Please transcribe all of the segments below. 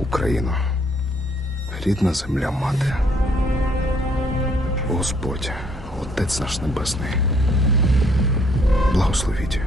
Україно, рідна земля мати. Господь, Отець наш Небесний. Благословіть.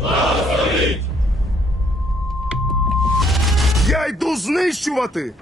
Благословіть! Я йду знищувати!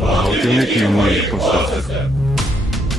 Гвалтівників моїх посад.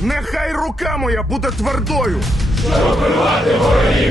Нехай рука моя буде твердою. Щоб вбивати ворогів.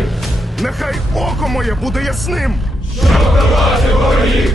Око моє буде ясним. Щоб вбивати ворогів.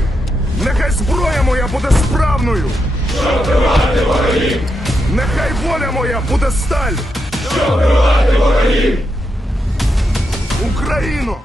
Нехай зброя моя буде справною. Щоб вбивати ворогів. Нехай воля моя буде сталь. Щоб вбивати ворогів. Україно,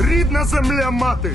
рідна земля мати.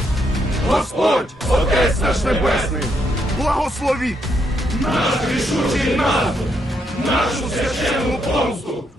Господь, Отець наш Небесний, благословіть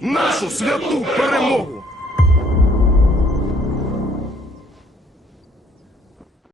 нашу святу перемогу!